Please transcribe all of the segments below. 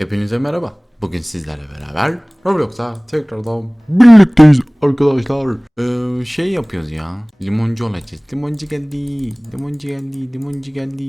Hepinize merhaba. Bugün sizlerle beraber Roblox'a tekrardan birlikteyiz arkadaşlar. Ee, şey yapıyoruz ya. Limoncu olacağız. Limoncu geldi. Limoncu geldi. Limoncu geldi.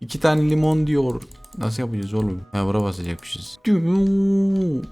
İki tane limon diyor. Nasıl yapacağız oğlum? Ha bura basacakmışız.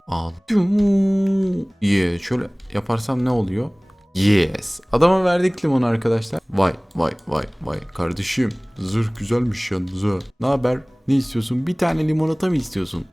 Al. Tümu. Yeah. Şöyle yaparsam ne oluyor? Yes. Adama verdik limonu arkadaşlar. Vay vay vay vay. Kardeşim zırh güzelmiş yalnız ha. Ne haber? Ne istiyorsun? Bir tane limonata mı istiyorsun?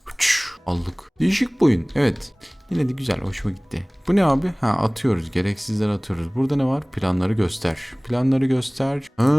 Aldık. Değişik bir oyun. Evet. Yine de güzel. Hoşuma gitti. Bu ne abi? Ha atıyoruz. Gereksizleri atıyoruz. Burada ne var? Planları göster. Planları göster. Ha,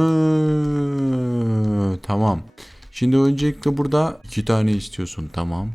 tamam. Şimdi öncelikle burada iki tane istiyorsun. Tamam.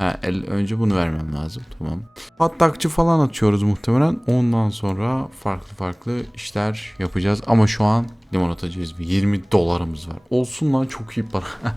Ha, el, önce bunu vermem lazım. Tamam. Patlakçı falan atıyoruz muhtemelen. Ondan sonra farklı farklı işler yapacağız. Ama şu an limonatacıyız. Bir 20 dolarımız var. Olsun lan çok iyi para.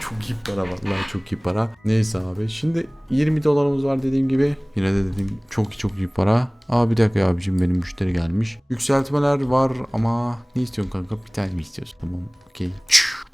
çok iyi para vallahi çok iyi para. Neyse abi. Şimdi 20 dolarımız var dediğim gibi. Yine de dediğim çok çok iyi para. Aa bir dakika abicim benim müşteri gelmiş. Yükseltmeler var ama ne istiyorsun kanka? Bir tane mi istiyorsun? Tamam. Okey.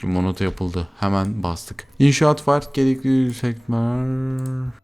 Limonata yapıldı. Hemen bastık. İnşaat var. Gerekli yükseltmeler.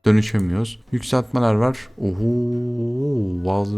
Dönüşemiyoruz. Yükseltmeler var. Oho. Bazı...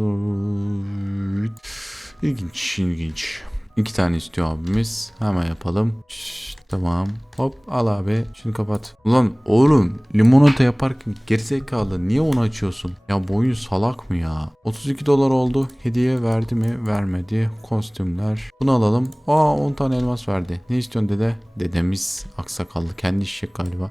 İlginç, ilginç. İki tane istiyor abimiz. Hemen yapalım. Şşş, tamam. Hop al abi. Şunu kapat. Ulan oğlum limonata yaparken gerizekalı niye onu açıyorsun? Ya bu oyun salak mı ya? 32 dolar oldu. Hediye verdi mi? Vermedi. Kostümler. Bunu alalım. Aa 10 tane elmas verdi. Ne istiyorsun dede? Dedemiz aksakallı. Kendi işecek galiba.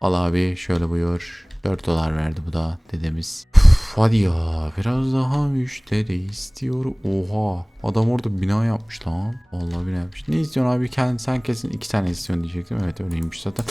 Al abi şöyle buyur. 4 dolar verdi bu da dedemiz. Uf, hadi ya biraz daha müşteri istiyor. Oha adam orada bina yapmış lan. Vallahi bina yapmış. Ne istiyorsun abi? Kendin, sen kesin iki tane istiyorsun diyecektim. Evet öyleymiş zaten.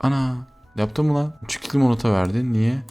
Ana yaptın mı lan? Küçük limonata verdin. Niye?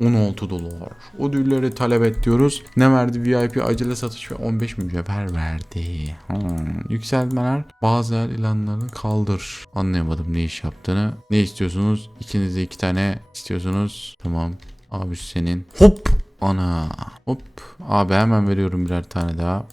16 dolar. Ödülleri talep et diyoruz. Ne verdi? VIP acele satış ve 15 mücevher verdi. Hmm. Yükseltmeler bazı ilanlarını kaldır. Anlayamadım ne iş yaptığını. Ne istiyorsunuz? İkiniz de iki tane istiyorsunuz. Tamam. Abi senin. Hop. Ana. Hop. Abi hemen veriyorum birer tane daha.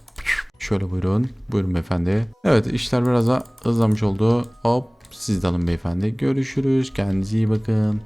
Şöyle buyurun. Buyurun beyefendi. Evet işler biraz daha hızlanmış oldu. Hop. Siz de alın beyefendi. Görüşürüz. Kendinize iyi bakın.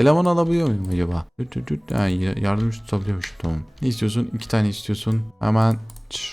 Eleman alabiliyor muyum acaba? Tüt. Ha, ya- yardımcı tutabiliyormuşum tamam. Ne istiyorsun? İki tane istiyorsun. Hemen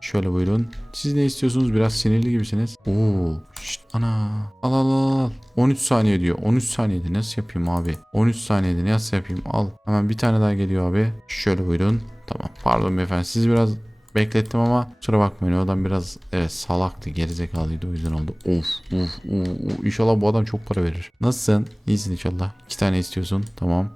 şöyle buyurun. Siz ne istiyorsunuz? Biraz sinirli gibisiniz. Oo. Şşt, ana. Al al al. 13 saniye diyor. 13 saniyede nasıl yapayım abi? 13 saniyede nasıl yapayım? Al. Hemen bir tane daha geliyor abi. Şöyle buyurun. Tamam. Pardon beyefendi. Siz biraz beklettim ama kusura bakmayın o adam biraz evet salaktı gerizekalıydı o yüzden oldu. Of of of. İnşallah bu adam çok para verir. Nasılsın? İyisin inşallah. İki tane istiyorsun. Tamam.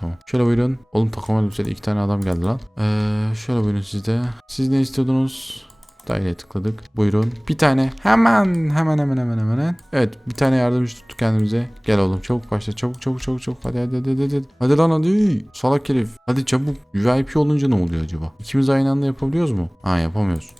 Tamam. Şöyle buyurun. Oğlum takım elbiseli iki tane adam geldi lan. Ee, şöyle buyurun siz de. Siz ne istiyordunuz? Daire tıkladık. Buyurun. Bir tane. Hemen hemen hemen hemen hemen. Evet bir tane yardımcı tuttuk kendimize. Gel oğlum çabuk başla. Çabuk çabuk çabuk çabuk. Hadi hadi hadi hadi. Hadi, lan hadi. Salak herif. Hadi çabuk. VIP olunca ne oluyor acaba? İkimiz aynı anda yapabiliyoruz mu? Ha yapamıyoruz.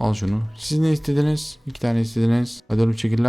Al şunu. Siz ne istediniz? İki tane istediniz. Hadi oğlum çekil.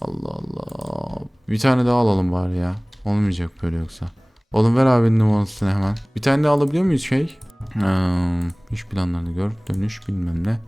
Allah Allah. Bir tane daha alalım bari ya. Olmayacak böyle yoksa. Oğlum ver abinin numarasını hemen. Bir tane daha alabiliyor muyuz şey? Ee, iş planlarını gör. Dönüş bilmem ne.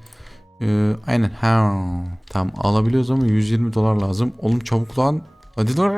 Ee, aynen. Ha. Tamam alabiliyoruz ama 120 dolar lazım. Oğlum çabuk lan. Hadi lan.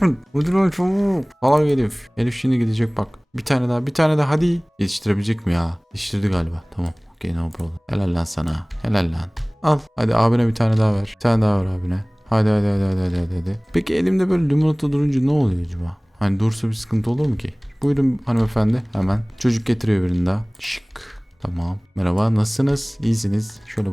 Hadi lan çabuk. Salak herif. Herif şimdi gidecek bak. Bir tane daha bir tane daha hadi. Yetiştirebilecek mi ya? Yetiştirdi galiba. Tamam. Okey no problem. Helal lan sana. Helal lan. Al. Hadi abine bir tane daha ver. Bir tane daha ver abine. Hadi hadi hadi hadi hadi hadi. Peki elimde böyle limonata durunca ne oluyor acaba? Hani dursa bir sıkıntı olur mu ki? Buyurun hanımefendi hemen. Çocuk getiriyor birini daha. Şık. Tamam. Merhaba nasılsınız? İyisiniz. Şöyle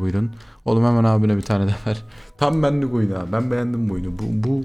buyurun. Oğlum hemen abine bir tane de ver. Tam benlik oyun ha. Ben beğendim bu oyunu. Bu, bu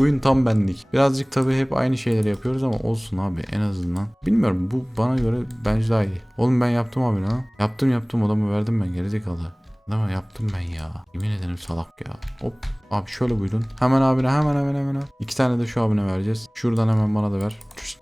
oyun tam benlik. Birazcık tabii hep aynı şeyleri yapıyoruz ama olsun abi en azından. Bilmiyorum bu bana göre bence daha iyi. Oğlum ben yaptım abi lan. Yaptım yaptım adamı verdim ben gerizekalı. Değil mi? Yaptım ben ya. Yemin ederim salak ya. Hop. Abi şöyle buyurun. Hemen abine hemen hemen hemen. hemen. İki tane de şu abine vereceğiz. Şuradan hemen bana da ver.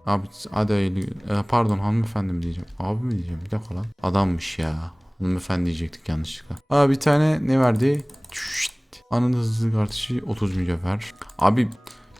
Abi hadi e, pardon hanımefendi mi diyeceğim. Abi mi diyeceğim bir dakika lan. Adammış ya. Hanımefendi diyecektik yanlışlıkla. Aa bir tane ne verdi? Şşt. Anın hızlı artışı 30 mücevher. Abi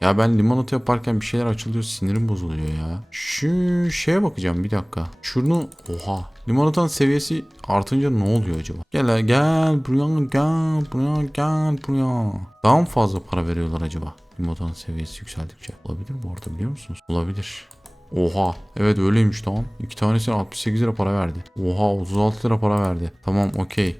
ya ben limonata yaparken bir şeyler açılıyor sinirim bozuluyor ya. Şu şeye bakacağım bir dakika. Şunu oha Limonatanın seviyesi artınca ne oluyor acaba? Gel gel buraya gel buraya gel buraya. Daha mı fazla para veriyorlar acaba? Limonatanın seviyesi yükseldikçe. Olabilir mi orada biliyor musunuz? Olabilir. Oha. Evet öyleymiş tamam. İki tanesine 68 lira para verdi. Oha 36 lira para verdi. Tamam okey.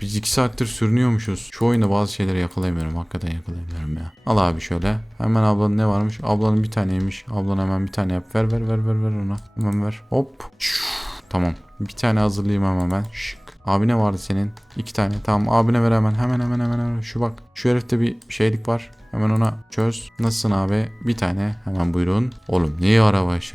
Biz 2 saattir sürünüyormuşuz. Şu oyunda bazı şeyleri yakalayamıyorum. Hakikaten yakalayamıyorum ya. Al abi şöyle. Hemen ablanın ne varmış? Ablanın bir taneymiş. Ablan hemen bir tane yap. Ver ver ver ver ver ona. Hemen ver. Hop. Şuh. Tamam. Bir tane hazırlayayım hemen ben. Şık. Abi ne vardı senin? İki tane. Tamam abine ver hemen. Hemen hemen hemen hemen. Şu bak. Şu herifte bir şeylik var. Hemen ona çöz. Nasılsın abi? Bir tane. Hemen buyurun. Oğlum ne yavaş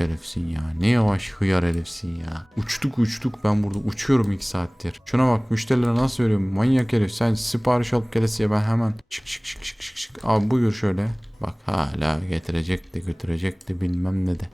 herifsin ya. Ne yavaş hıyar herifsin ya. Uçtuk uçtuk. Ben burada uçuyorum iki saattir. Şuna bak müşterilere nasıl veriyorum. Manyak herif. Sen sipariş alıp gelesiye ben hemen çık çık çık çık çık çık. Abi buyur şöyle. Bak hala getirecek de götürecek de bilmem ne de.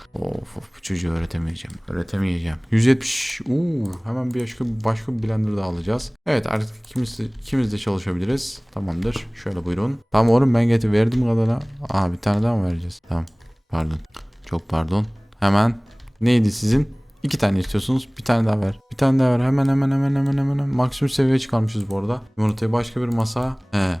Of of çocuğu öğretemeyeceğim. Öğretemeyeceğim. 170. Uuu hemen bir başka, başka bir blender daha alacağız. Evet artık ikimiz de, ikimiz de çalışabiliriz. Tamamdır. Şöyle buyurun. Tamam oğlum ben getir verdim kadına. Aa bir tane daha mı vereceğiz? Tamam. Pardon. Çok pardon. Hemen. Neydi sizin? İki tane istiyorsunuz. Bir tane daha ver. Bir tane daha ver. Hemen hemen hemen hemen hemen. Maksimum seviyeye çıkarmışız bu arada. Yumurtayı başka bir masa. He.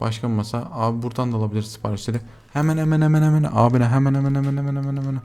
Başka bir masa. Abi buradan da alabiliriz siparişleri. Hemen hemen hemen hemen. Abine hemen hemen hemen hemen hemen hemen.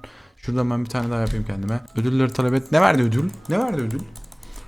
Şuradan ben bir tane daha yapayım kendime. Ödülleri talep et. Ne verdi ödül? Ne verdi ödül?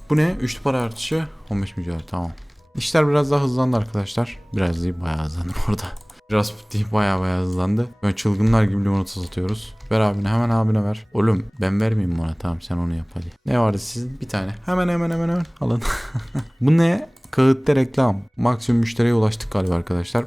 Bu ne? Üçlü para artışı. 15 milyar. Tamam. İşler biraz daha hızlandı arkadaşlar. Biraz değil bayağı hızlandı orada. Biraz değil bayağı bayağı hızlandı. Böyle çılgınlar gibi limonata satıyoruz. Ver abine hemen abine ver. Oğlum ben vermeyeyim bana tamam sen onu yap hadi. Ne vardı sizin? Bir tane. Hemen hemen hemen hemen alın. Bu ne? Kağıtta reklam. Maksimum müşteriye ulaştık galiba arkadaşlar.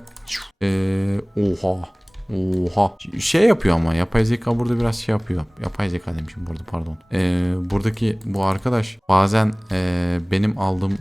Ee, oha. Oha. Şey yapıyor ama yapay zeka burada biraz şey yapıyor. Yapay zeka demişim burada pardon. Ee, buradaki bu arkadaş bazen ee, benim aldığım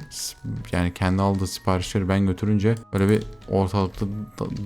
yani kendi aldığı siparişleri ben götürünce böyle bir ortalıkta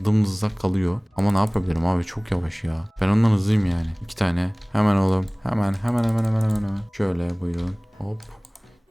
dımdızlak kalıyor. Ama ne yapabilirim abi çok yavaş ya. Ben ondan hızlıyım yani. İki tane. Hemen oğlum. Hemen hemen hemen hemen hemen hemen. Şöyle buyurun. Hop.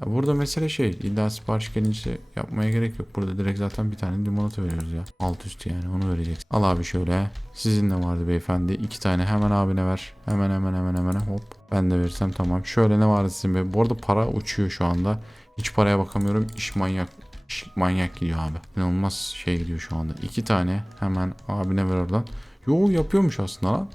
Ya burada mesele şey illa sipariş gelince yapmaya gerek yok. Burada direkt zaten bir tane limonata veriyoruz ya. Alt üstü yani onu vereceksin. Al abi şöyle. Sizin de vardı beyefendi. iki tane hemen abine ver. Hemen hemen hemen hemen hop. Ben de verirsem tamam. Şöyle ne vardı sizin be? Bu arada para uçuyor şu anda. Hiç paraya bakamıyorum. İş manyak. iş manyak gidiyor abi. İnanılmaz şey gidiyor şu anda. İki tane hemen abine ver oradan. Yo yapıyormuş aslında lan.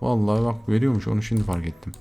Vallahi bak veriyormuş onu şimdi fark ettim.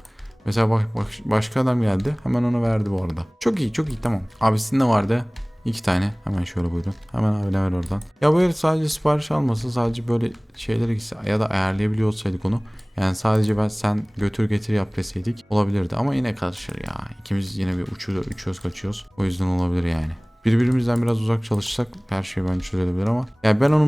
Mesela bak, bak başka adam geldi. Hemen onu verdi bu arada. Çok iyi çok iyi tamam. Abisinde vardı. İki tane. Hemen şöyle buyurun. Hemen abine ver oradan. Ya böyle sadece sipariş almasın. Sadece böyle şeylere gitse ya da ayarlayabiliyor olsaydık onu. Yani sadece ben sen götür getir yap deseydik olabilirdi. Ama yine karışır ya. İkimiz yine bir uçuyoruz, uçuyoruz kaçıyoruz. O yüzden olabilir yani. Birbirimizden biraz uzak çalışsak her şey bence çözülebilir ama yani ben onun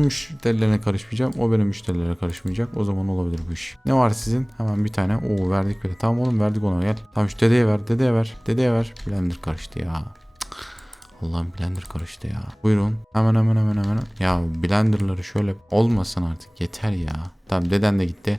müşterilerine karışmayacağım. O benim müşterilere karışmayacak. O zaman olabilir bu iş. Ne var sizin? Hemen bir tane. Oo verdik bile. Tamam oğlum verdik ona gel. Tamam şu dedeye ver. Dedeye ver. Dedeye ver. Blender karıştı ya. Allah'ım blender karıştı ya. Buyurun. Hemen hemen hemen hemen. Ya blenderları şöyle olmasın artık. Yeter ya. Tamam deden de gitti.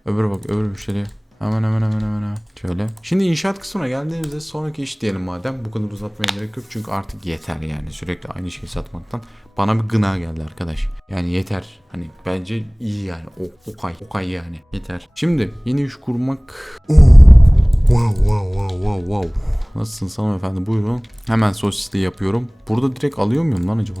Öbür bak öbür müşteri. Hemen hemen hemen hemen hemen. Şöyle. Şimdi inşaat kısmına geldiğimizde sonraki iş diyelim madem. Bu kadar uzatmaya gerek yok. Çünkü artık yeter yani. Sürekli aynı şeyi satmaktan. Bana bir gına geldi arkadaş. Yani yeter. Hani bence iyi yani. O, okay. Okay yani. Yeter. Şimdi yeni iş kurmak. Wow wow wow wow wow. Nasılsınız hanımefendi buyurun. Hemen sosisli yapıyorum. Burada direkt alıyor muyum lan acaba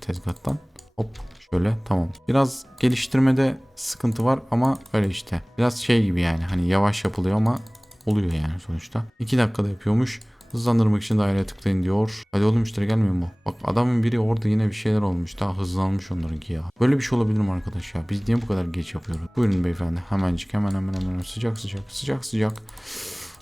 tezgahtan? Hop şöyle tamam. Biraz geliştirmede sıkıntı var ama öyle işte. Biraz şey gibi yani hani yavaş yapılıyor ama oluyor yani sonuçta. 2 dakikada yapıyormuş. Hızlandırmak için daireye tıklayın diyor. Hadi oğlum müşteri gelmiyor mu? Bak adamın biri orada yine bir şeyler olmuş. Daha hızlanmış onlarınki ya. Böyle bir şey olabilir mi arkadaş ya? Biz niye bu kadar geç yapıyoruz? Buyurun beyefendi. Hemencik hemen hemen hemen sıcak sıcak sıcak sıcak.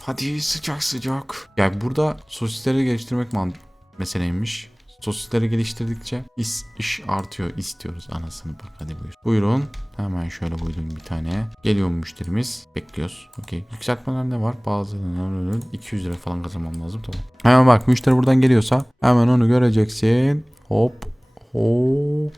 Hadi sıcak sıcak. Yani burada sosisleri geliştirmek mant meseleymiş. Sosisleri geliştirdikçe is, iş artıyor istiyoruz anasını bak hadi buyur. Buyurun hemen şöyle buyurun bir tane. Geliyor müşterimiz bekliyoruz. Okey yükseltmeler ne var bazılarının 200 lira falan kazanmam lazım tamam. Hemen bak müşteri buradan geliyorsa hemen onu göreceksin. Hop hop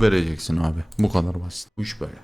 vereceksin abi. Bu kadar basit. Bu iş böyle.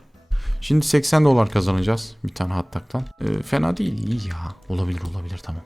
Şimdi 80 dolar kazanacağız bir tane hattaktan. Ee, fena değil iyi ya. Olabilir olabilir tamam.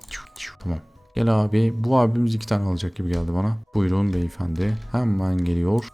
Tamam. Gel abi. Bu abimiz iki tane alacak gibi geldi bana. Buyurun beyefendi. Hemen geliyor.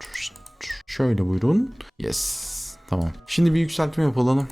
Şöyle buyurun. Yes. Tamam. Şimdi bir yükseltme yapalım.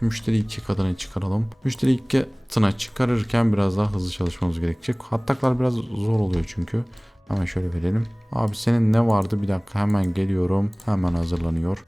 Müşteri iki kadına çıkaralım. Müşteri iki katına çıkarırken biraz daha hızlı çalışmamız gerekecek. Hattaklar biraz zor oluyor çünkü. Hemen şöyle verelim. Abi senin ne vardı? Bir dakika hemen geliyorum. Hemen hazırlanıyor.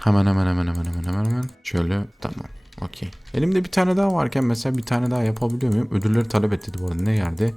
Hemen hemen hemen hemen hemen hemen hemen. Şöyle tamam. Okey. Elimde bir tane daha varken mesela bir tane daha yapabiliyor muyum? Ödülleri talep etti bu arada. Ne yerde?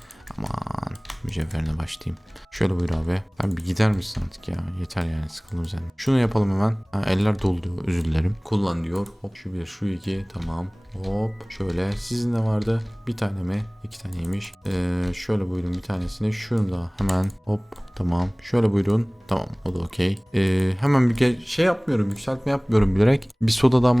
Aman mücevherine başlayayım. Şöyle buyur abi. Ben bir gider misin artık ya? Yeter yani sıkıldım senden. Şunu yapalım hemen. Ha, eller dolu diyor özür dilerim. Kullan diyor. Hop şu bir şu iki tamam. Hop şöyle. Sizin de vardı. Bir tane mi? İki taneymiş. Ee, şöyle buyurun bir tanesini. Şunu da hemen hop tamam. Şöyle buyurun. Tamam o da okey. Ee, hemen bir şey yapmıyorum. Yükseltme yapmıyorum bilerek. Bir sodadan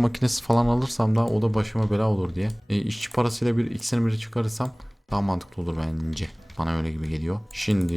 makinesi falan alırsam da o da başıma bela olur diye. Ee, işçi parasıyla bir ikisini biri çıkarırsam daha mantıklı olur bence. Bana öyle gibi geliyor. Şimdi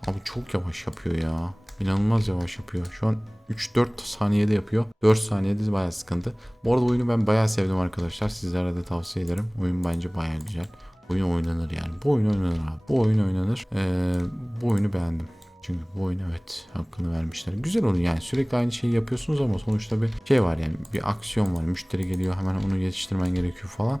abi çok yavaş yapıyor ya. İnanılmaz yavaş yapıyor. Şu an 3-4 saniyede yapıyor. 4 saniyede bayağı sıkıntı. Bu arada oyunu ben bayağı sevdim arkadaşlar. Sizlere de tavsiye ederim. Oyun bence bayağı güzel. Oyun oynanır yani. Bu oyun oynanır abi. Bu oyun oynanır. Ee, bu oyunu beğendim. Çünkü bu oyun evet hakkını vermişler. Güzel oyun yani sürekli aynı şeyi yapıyorsunuz ama sonuçta bir şey var yani bir aksiyon var. Müşteri geliyor hemen onu yetiştirmen gerekiyor falan.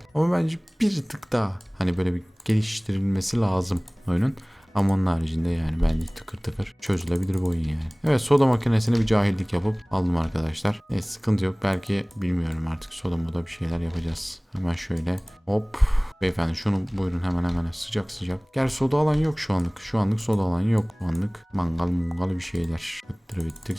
Ama bence bir tık daha hani böyle bir geliştirilmesi lazım oyunun. Ama onun haricinde yani bence tıkır tıkır çözülebilir bu oyun yani. Evet soda makinesini bir cahillik yapıp aldım arkadaşlar. Evet sıkıntı yok. Belki bilmiyorum artık soda moda bir şeyler yapacağız. Hemen şöyle hop. Beyefendi şunu buyurun hemen hemen sıcak sıcak. Gerçi soda alan yok şu anlık. Şu anlık soda alan yok. Şu anlık mangal mungal bir şeyler. Zıttırı bittik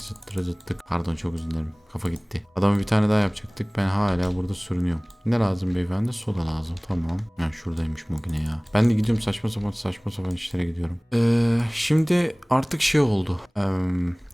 zıttırı zıttık. Pardon çok özür. Kafa gitti. Adamı bir tane daha yapacaktık. Ben hala burada sürünüyorum. Ne lazım beyefendi? Soda lazım. Tamam. Yani şuradaymış makine ya. Ben de gidiyorum saçma sapan saçma sapan işlere gidiyorum. Ee, şimdi artık şey oldu. Ee,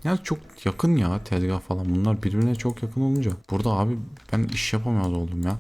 yani çok yakın ya tezgah falan. Bunlar birbirine çok yakın olunca. Burada abi ben iş yapamaz oldum ya.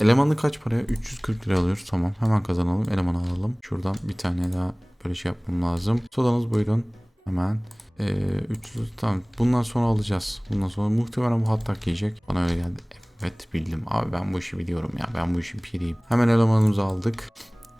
Elemanı kaç paraya? 340 lira alıyoruz. Tamam hemen kazanalım. Elemanı alalım. Şuradan bir tane daha böyle şey yapmam lazım. Sodanız buyurun. Hemen. Ee, 300 tamam. Bundan sonra alacağız. Bundan sonra muhtemelen bu hattak yiyecek. Bana öyle geldi. Evet bildim. Abi ben bu işi biliyorum ya. Ben bu işin piriyim. Hemen elemanımızı aldık.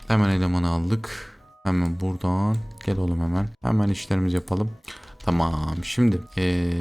Hemen elemanı aldık. Hemen buradan. Gel oğlum hemen. Hemen işlerimizi yapalım. Tamam şimdi ee,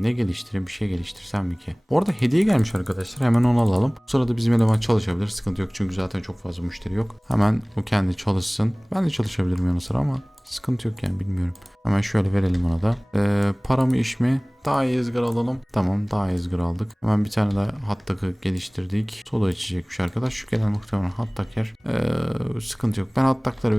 ne geliştireyim bir şey geliştirsem mi ki? Bu arada hediye gelmiş arkadaşlar hemen onu alalım. Bu sırada bizim eleman çalışabilir sıkıntı yok çünkü zaten çok fazla müşteri yok. Hemen o kendi çalışsın. Ben de çalışabilirim yanı sıra ama sıkıntı yok yani bilmiyorum. Hemen şöyle verelim ona da. Ee, para mı iş mi? Daha iyi ızgara alalım. Tamam daha iyi ızgara aldık. Hemen bir tane daha dog'ı geliştirdik. Soda içecekmiş arkadaş. Şu gelen muhtemelen dog yer. Ee, sıkıntı yok. Ben hot dog'ları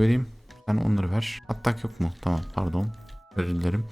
vereyim. Sen onları ver. Dog yok mu? Tamam pardon. Özür dilerim.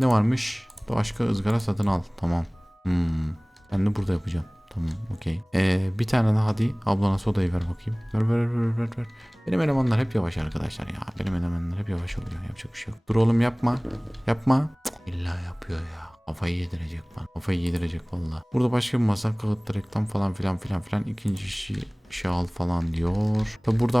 Ne varmış? Başka ızgara satın al. Tamam. Hmm. Ben de burada yapacağım. Tamam okey. Ee, bir tane daha hadi ablana sodayı ver bakayım. Ver ver ver ver ver. Benim elemanlar hep yavaş arkadaşlar ya. Benim elemanlar hep yavaş oluyor. Yapacak bir şey yok. Dur oğlum yapma. Yapma. Cık, İlla yapıyor ya. Kafayı yedirecek bana. Kafayı yedirecek valla. Burada başka bir masa kağıtta reklam falan filan filan filan. İkinci işi şey al falan diyor. Tabi burada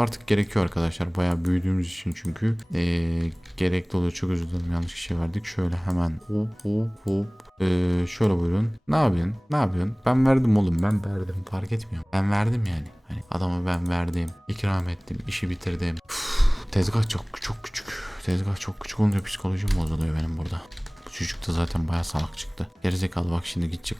artık gerekiyor arkadaşlar. Bayağı büyüdüğümüz için çünkü. Ee, gerekli oluyor. Çok özür dilerim. Yanlış şey verdik. Şöyle hemen hop hop hop. Ee, şöyle buyurun. Ne yapıyorsun? Ne yapıyorsun? Ben verdim oğlum. Ben verdim. Fark etmiyor. Ben verdim yani. Hani adamı ben verdim. ikram ettim. işi bitirdim. Üf, tezgah çok çok küçük. Tezgah çok küçük olunca psikolojim bozuluyor benim burada. Bu çocuk da zaten bayağı salak çıktı. Gerizekalı bak şimdi gidecek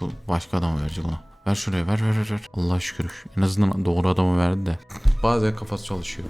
bu başka adama verecek ona. Ver şuraya ver ver ver. ver. Allah şükür. En azından doğru adamı verdi de. Bazen kafası çalışıyor.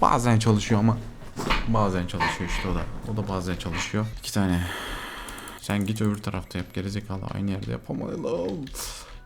Bazen çalışıyor ama bazen çalışıyor işte o da. O da bazen çalışıyor. İki tane. Sen git öbür tarafta yap. Gerizekalı aynı yerde yapamayalım.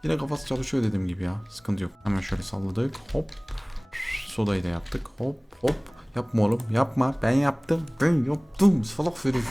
Yine kafası çalışıyor dediğim gibi ya. Sıkıntı yok. Hemen şöyle salladık. Hop. Sodayı da yaptık. Hop hop. Yapma oğlum yapma. Ben yaptım. Ben yaptım. Salak herif.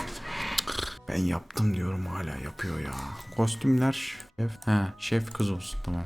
Ben yaptım diyorum hala yapıyor ya. Kostümler şef. He şef kız olsun tamam.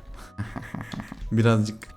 Birazcık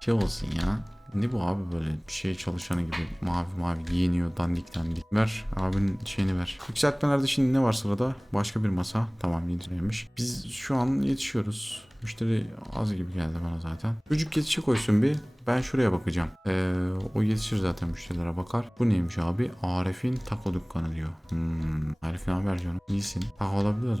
şey olsun ya. Ne bu abi böyle bir şey çalışanı gibi mavi mavi giyiniyor dandik dandik. Ver abinin şeyini ver. Yükseltmelerde şimdi ne var sırada? Başka bir masa. Tamam yetişmemiş. Biz şu an yetişiyoruz. Müşteri az gibi geldi bana zaten. Çocuk yetişe koysun bir. Ben şuraya bakacağım. Ee, o yetişir zaten müşterilere bakar. Bu neymiş abi? Arif'in taco dükkanı diyor. Hmm. Arif'in haber canım. İyisin. Taco alabiliyoruz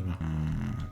mu? Hmm.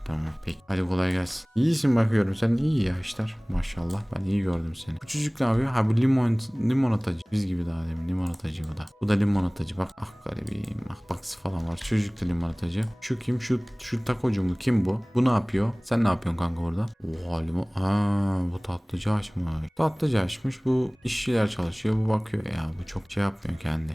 tamam peki. Hadi kolay gelsin. İyisin bakıyorum. Sen iyi ya işler. Maşallah. Ben iyi gördüm seni. Çocuk ne yapıyor? Ha bu limon, limonatacı. Biz gibi daha demin limonatacı bu da. Bu da limonatacı. Bak ah garibim. Ah baksı falan var. Çocuk da limonatacı. Şu kim? Şu şu takocu mu? Kim bu? Bu ne yapıyor? Sen ne yapıyorsun kanka orada? Oha limon. Ha bu tatlıcı açmış. Tatlıcı açmış. Bu işçiler çalışıyor. Bu bakıyor ya. Bu çok şey yapmıyor kendi.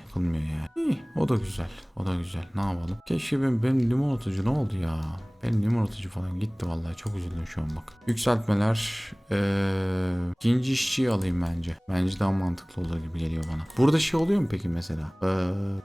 Kılmıyor yani. İyi. O da güzel. O da güzel. Ne yapalım? Keşke benim, benim limonatacı ne oldu ya? Benim limonatacı falan gitti vallahi çok üzüldüm şu an bak. Yükseltmeler eee ikinci işçiyi alayım bence. Bence daha mantıklı olur gibi geliyor bana. Burada şey oluyor mu peki mesela? Eee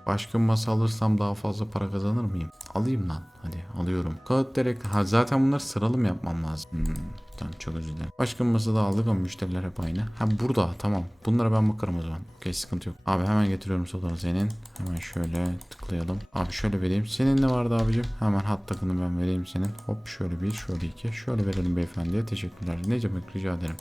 başka masa alırsam daha fazla para kazanır mıyım? Alayım lan. Hadi alıyorum. Kağıt direkt. Ha zaten bunlar sıralı mı yapmam lazım? Hmm, tamam çok özür dilerim. Başka bir masada aldık ama müşteriler hep aynı. Ha burada tamam. Bunlara ben bakarım o zaman. Okey sıkıntı yok. Abi hemen getiriyorum sodanı senin. Hemen şöyle tıklayalım. Abi şöyle vereyim. Senin ne vardı abicim? Hemen hat takını ben vereyim senin. Hop şöyle bir şöyle iki. Şöyle verelim beyefendiye. Teşekkürler. Ne demek rica ederim.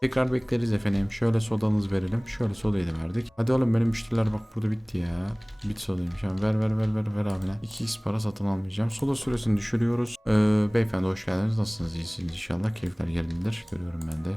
Tekrar bekleriz efendim. Şöyle sodanızı verelim. Şöyle sodayı da verdik. Hadi oğlum benim müşteriler bak burada bitti ya. Bit sodaymış. Yani ver ver ver ver ver abine. 2x para satın almayacağım. Soda süresini düşürüyoruz. Ee, beyefendi hoş geldiniz. Nasılsınız? İyisiniz inşallah. Keyifler yerindedir. Görüyorum ben de.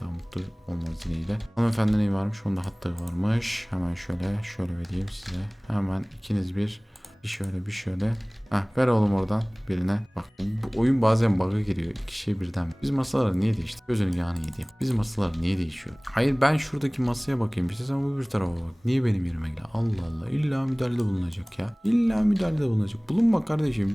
Daha mutlu olmaz dileğiyle. Hanımefendi neyi varmış? Onda hatta varmış. Hemen şöyle şöyle vereyim size. Hemen ikiniz bir bir şöyle bir şöyle. Heh ver oğlum oradan birine. Bak bu oyun bazen bug'a giriyor. İki şey birden. Biz masaları niye değiştik? Gözünün yağını yediğim. Biz masalar niye değişiyor? Hayır ben şuradaki masaya bakayım. İşte sen bu bir tarafa bak. Niye benim yerime gel? Allah Allah. İlla müdahalede bulunacak ya. İlla müdahalede bulunacak. Bulunma kardeşim.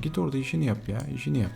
Git orada işini yap ya. İşini yap.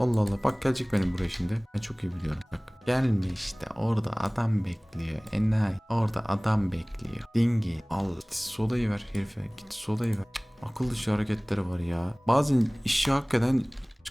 Allah Allah bak gelecek benim buraya şimdi. Ben çok iyi biliyorum bak. Gelme işte orada adam bekliyor. Enayi orada adam bekliyor. Dingi al git sodayı ver herife git sodayı ver. Akıl dışı hareketleri var ya. Bazen işi hakikaten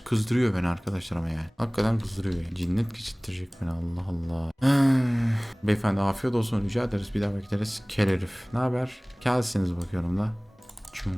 kızdırıyor beni arkadaşlar ama yani. Hakikaten kızdırıyor yani. Cinnet geçirttirecek beni Allah Allah. Beyefendi afiyet olsun rica ederiz. Bir daha bekleriz. Kel herif. Ne haber? Kelsiniz bakıyorum da. Çum,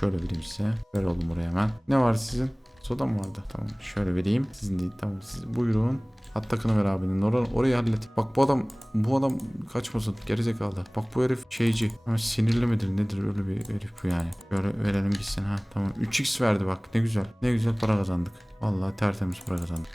şöyle vereyim size. Ver oğlum buraya hemen. Ne var sizin? Soda mı vardı? Tamam şöyle vereyim. Sizin değil. Tamam siz buyurun. Hat takını ver abinin. Or orayı hallet. Bak bu adam bu adam kaçmasın. Gerizekalı. Bak bu herif şeyci. Ama sinirli midir nedir öyle bir herif bu yani. Böyle verelim gitsin ha. Tamam 3x verdi bak. Ne güzel. Ne güzel para kazandık. Vallahi tertemiz para kazandık.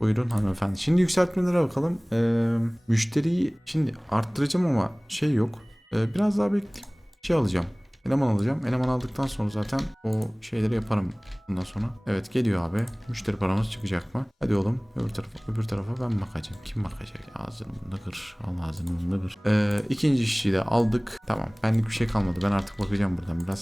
Buyurun hanımefendi. Şimdi yükseltmelere bakalım. Ee, müşteriyi şimdi arttıracağım ama şey yok. Ee, biraz daha bekleyeyim. Şey alacağım. Eleman alacağım. Eleman aldıktan sonra zaten o şeyleri yaparım bundan sonra. Evet geliyor abi. Müşteri paramız çıkacak mı? Hadi oğlum öbür tarafa öbür tarafa ben bakacağım. Kim bakacak? Ağzını kır. Allah ağzını burnunu kır. Ee, ikinci işçiyi de aldık. Tamam. Benlik bir şey kalmadı. Ben artık bakacağım buradan. Biraz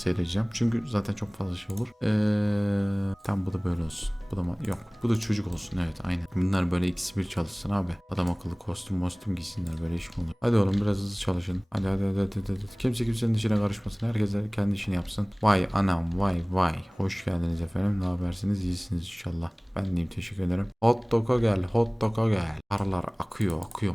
seyredeceğim. Çünkü zaten çok fazla şey olur. Ee, tam bu da böyle olsun. Bu da yok. Bu da çocuk olsun. Evet aynen. Bunlar böyle ikisi bir çalışsın abi. Adam akıllı kostüm mostüm giysinler. Böyle iş olur? Hadi oğlum biraz hızlı çalışın. Hadi hadi hadi hadi. hadi. Kimse kimsenin işine karışmasın. Herkes kendi işini yapsın. Vay anam vay vay. Hoş geldiniz efendim. Ne habersiniz? İyisiniz inşallah. Ben deyim teşekkür ederim. Hot dog'a gel. Hot dog'a gel. Paralar akıyor akıyor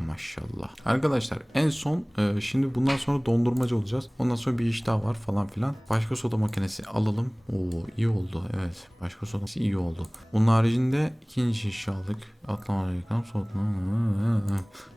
maşallah. Arkadaşlar en son e, şimdi bundan sonra dondurmacı olacağız. Ondan sonra bir iş daha var falan filan. Başka soda makinesi alalım. Oo iyi oldu. Evet. Başka soda makinesi iyi oldu. Bunun haricinde ikinci iş aldık. Atlama reklam soğutma.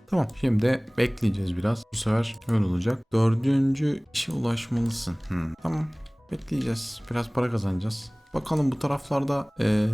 Tamam şimdi bekleyeceğiz biraz. Bu sefer öyle olacak. Dördüncü işe ulaşmalısın. Hmm, Tamam bekleyeceğiz. Biraz para kazanacağız. Bakalım bu taraflarda eee,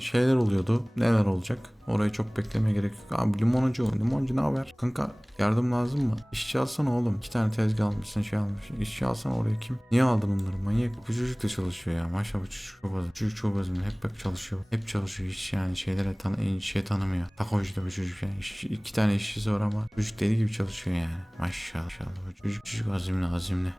şeyler oluyordu. Neler olacak? Orayı çok beklemeye gerek yok. Abi limoncu, limoncu ne haber? Kanka yardım lazım mı? İşçi alsana oğlum. İki tane tezgah almışsın şey almışsın. İşçi alsana oraya kim? Niye aldın onları? Manyak. Bu çocuk da çalışıyor ya. Maşallah bu çocuk çok azim. Çocuk çok azim. Hep hep çalışıyor. Hep çalışıyor. Hiç yani şeylere tan şey tanımıyor. Takocu da bu çocuk yani. İş- iki tane işçisi var ama çocuk deli gibi çalışıyor yani. Maşallah. Maşallah. Bu çocuk, çocuk azimli azimli.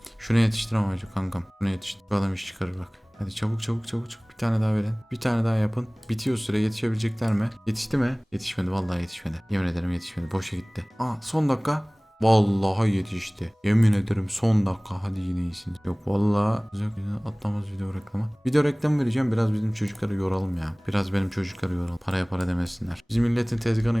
Şunu yetiştir ama kankam. Şunu yetiştir. Bu adam iş çıkarır bak. Hadi çabuk çabuk çabuk çabuk. Bir tane daha verin. Bir tane daha yapın. Bitiyor süre yetişebilecekler mi? Yetişti mi? Yetişmedi vallahi yetişmedi. Yemin ederim yetişmedi. Boşa gitti. Aa son dakika. Vallahi yetişti. Yemin ederim son dakika. Hadi yine iyisiniz. Yok vallahi. Yok atlamaz video reklamı. Video reklamı vereceğim. Biraz bizim çocukları yoralım ya. Biraz benim çocukları yoralım. Paraya para demesinler. Biz milletin tezgahını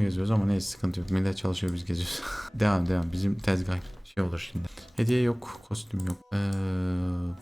geziyoruz ama neyse sıkıntı yok. Millet çalışıyor biz geziyoruz. devam devam. Bizim tezgah şey olur şimdi. Hediye yok, kostüm yok. Ee,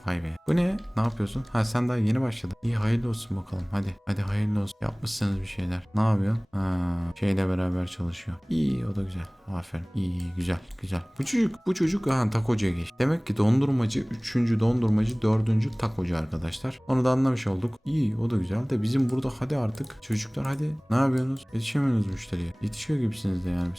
vay be. Bu ne? Ne yapıyorsun? Ha sen daha yeni başladın. İyi hayırlı olsun bakalım. Hadi. Hadi hayırlı olsun. Yapmışsınız bir şeyler. Ne yapıyorsun? Ha, şeyle beraber çalışıyor. İyi o da güzel. Aferin. İyi güzel güzel. Bu çocuk bu çocuk ha takocuya geçti. Demek ki dondurmacı 3. dondurmacı 4. takocu arkadaşlar. Onu da anlamış olduk. İyi o da güzel de bizim burada hadi artık çocuklar hadi ne yapıyorsunuz? Yetişemiyorsunuz müşteriye. Yetişiyor gibisiniz de yani bir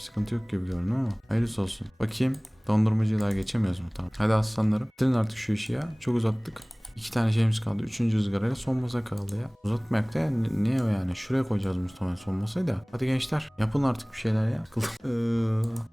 sıkıntı yok gibi gördüm ama hayırlısı olsun. Bakayım dondurmacıyı daha geçemiyoruz mu? Tamam. Hadi aslanlarım. Bitirin artık şu işi ya. Çok uzattık. İki tane şeyimiz kaldı. Üçüncü ızgarayla son masa kaldı ya. Uzatmayak da yani niye o yani? Şuraya koyacağız Mustafa son masayı da. Hadi gençler yapın artık bir şeyler ya.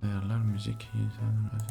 Ayarlar müzik.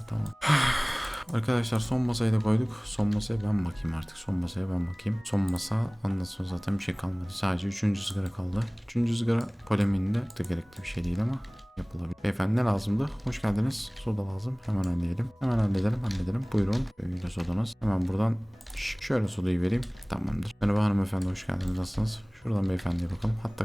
Tamam. Arkadaşlar son masayı da koyduk. Son masaya ben bakayım artık. Son masaya ben bakayım. Son masa sonra zaten bir şey kalmadı. Sadece üçüncü sigara kaldı. Üçüncü sigara polemiğinde de gerekli bir şey değil ama yapılabilir. Beyefendi ne lazımdı? Hoş geldiniz. Soda lazım. Hemen halledelim. Hemen halledelim. Halledelim. Buyurun. Böyle sodanız. Hemen buradan şöyle sodayı vereyim. Tamamdır. Merhaba hanımefendi. Hoş geldiniz. Nasılsınız? Şuradan beyefendiye bakalım. Hatta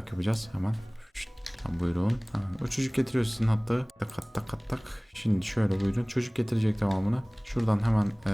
yapacağız. Hemen. Buyurun. Ha, o çocuk getiriyor sizin hatta. Tak tak tak. Şimdi şöyle buyurun. Çocuk getirecek tamamını. Şuradan hemen eee,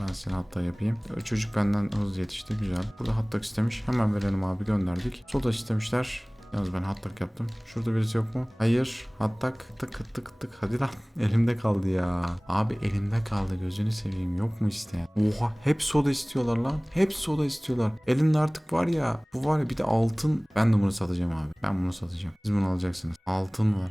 ben size hatta yapayım. O çocuk benden hızlı yetişti. Güzel. Burada hatta istemiş. Hemen verelim abi gönderdik. Soda istemişler. Yalnız ben hattak yaptım. Şurada birisi yok mu? Hayır. Hattak tık tık tık. Hadi lan. Elimde kaldı ya. Abi elimde kaldı. Gözünü seveyim. Yok mu isteyen? Oha. Hep soda istiyorlar lan. Hep soda istiyorlar. Elimde artık var ya. Bu var ya bir de altın. Ben de bunu satacağım abi. Ben bunu satacağım. Siz bunu alacaksınız. Altın var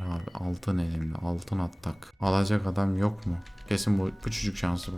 abi. Altın elimde. Altın hattak. Alacak adam yok mu? Kesin bu, bu çocuk şanslı bu.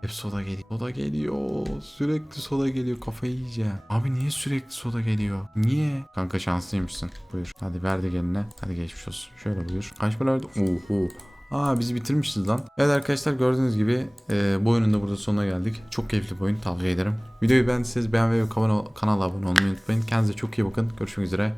Hep soda geliyor. Soda geliyor. Sürekli soda geliyor. Kafayı yiyeceğim. Abi niye sürekli soda geliyor? Niye? Kanka şanslıymışsın. Buyur. Hadi verdik eline. Hadi geçmiş olsun. Şöyle buyur. Kaç para verdi? Oho. Aa bizi bitirmişiz lan. Evet arkadaşlar gördüğünüz gibi e, bu oyunun da burada sonuna geldik. Çok keyifli bir oyun tavsiye ederim. Videoyu beğendiyseniz beğen ve kanala abone olmayı unutmayın. Kendinize çok iyi bakın. Görüşmek üzere.